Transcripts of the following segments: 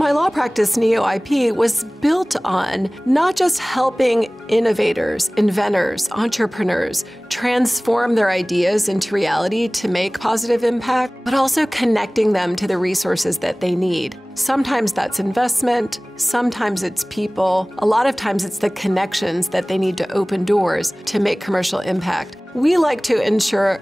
My law practice, Neo IP, was built on not just helping innovators, inventors, entrepreneurs transform their ideas into reality to make positive impact, but also connecting them to the resources that they need. Sometimes that's investment, sometimes it's people, a lot of times it's the connections that they need to open doors to make commercial impact. We like to ensure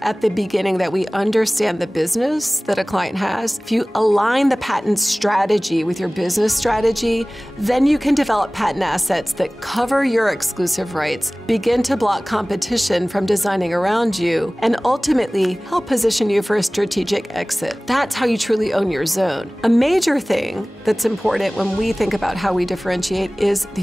at the beginning that we understand the business that a client has. If you align the patent strategy with your business strategy, then you can develop patent assets that cover your exclusive rights, begin to block competition from designing around you, and ultimately help position you for a strategic exit. That's how you truly own your zone. A major thing that's important when we think about how we differentiate is the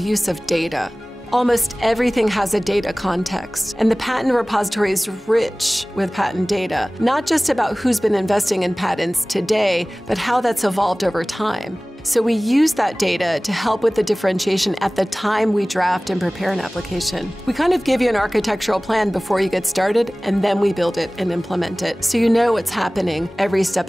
use of data. Almost everything has a data context, and the patent repository is rich with patent data, not just about who's been investing in patents today, but how that's evolved over time. So we use that data to help with the differentiation at the time we draft and prepare an application. We kind of give you an architectural plan before you get started, and then we build it and implement it, so you know what's happening every step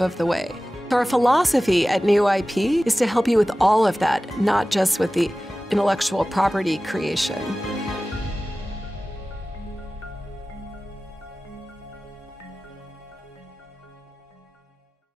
of the way. Our philosophy at Neo IP is to help you with all of that, not just with the intellectual property creation.